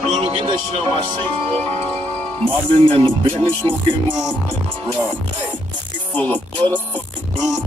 Bro, get that shit on my seat, bro. In the Bentley, smoking more rock. Full of motherfucking blue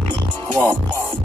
guap.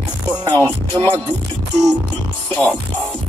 Half an ounce in my Gucci tube sock.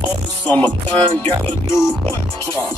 On the summertime, got a new drop.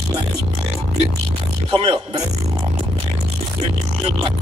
Slash bad bitch. Come here. Baby mama, she said you feel like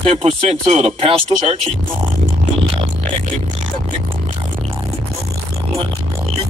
Ten percent to the pastor. Church. He going